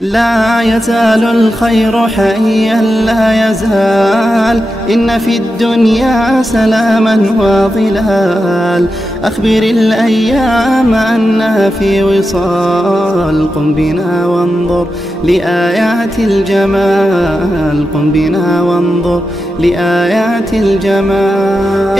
لا يزال الخير حيا لا يزال. إن في الدنيا سلاما وظلال. أخبر الأيام أنها في وصال. قم بنا وانظر لآيات الجمال. قم بنا وانظر لآيات الجمال.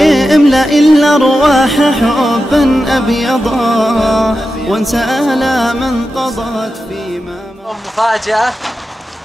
املأ الأرواح حبا أبيضا وانسى آلاما قضت فيما مضى. مفاجأة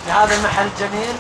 لهذا المحل الجميل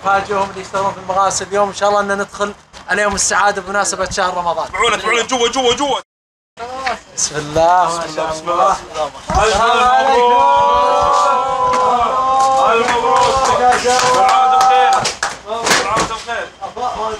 نفاجئهم اللي يشتغلون في المغاسل اليوم. إن شاء الله ان ندخل عليهم السعادة بمناسبة شهر رمضان. بعونك بعونك جوا جوا جوا. بسم الله ما شاء بسم الله. الله السلام عليكم. ألف مبروك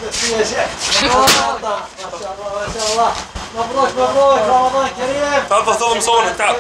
ما شاء الله ما شاء الله مبروك مبروك رمضان كريم تعال تفضل مصورك تعال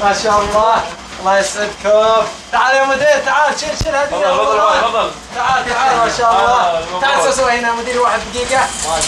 ما شاء الله الله يسعدكم تعال يا مدير تعال شيل شيل هذه تفضل تفضل تفضل تعال تعال ما شاء الله آه، تعال. سوي هنا مدير واحد دقيقة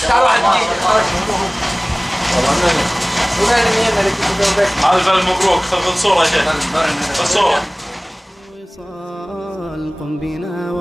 تعال واحد دقيقة ألف مبروك خذ صورة يا شيخ الصورة قم بنا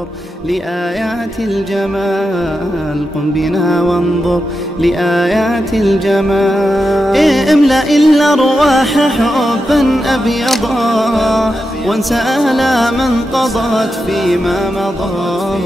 وانظر لآيات الجمال. قم بنا وانظر لآيات الجمال. املأ الأرواح حبا أبيضا. وانسى آلاما قضت فيما مضى.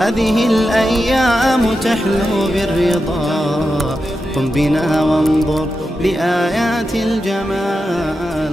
هذه الأيام تحلو بالرضا. قم بنا وانظر لآيات الجمال.